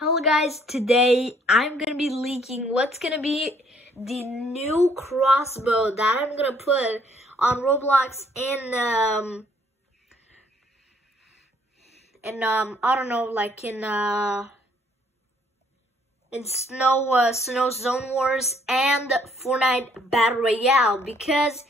Hello guys, today I'm gonna be leaking what's gonna be the new crossbow that I'm gonna put on Roblox and um and um I don't know like in uh in Snow uh, Snow Zone Wars and Fortnite Battle Royale because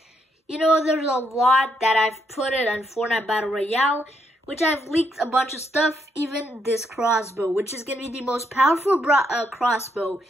you know there's a lot that I've put it on Fortnite Battle Royale which I've leaked a bunch of stuff, even this crossbow, which is going to be the most powerful uh, crossbow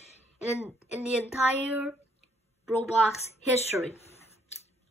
in, in the entire Roblox history.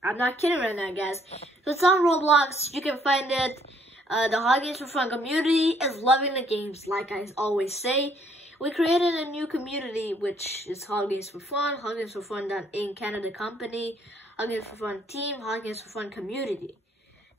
I'm not kidding right now, guys. So it's on Roblox. You can find it. Uh, the Hot for Fun community is loving the games, like I always say. We created a new community, which is Hot for Fun, Hot for Fun in Canada company, Hot for Fun team, Hot for Fun community.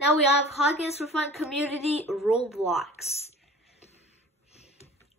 Now we have Games for Fun Community Roblox.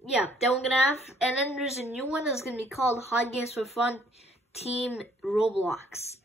Yeah, then we're gonna have, and then there's a new one that's gonna be called Hot Games for Fun Team Roblox.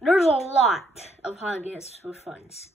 There's a lot of Hot Games for Funs.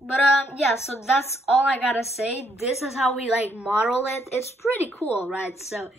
But um, yeah, so that's all I gotta say. This is how we like model it. It's pretty cool, right? So,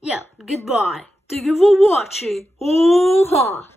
yeah, goodbye. Thank you for watching. Oh ha!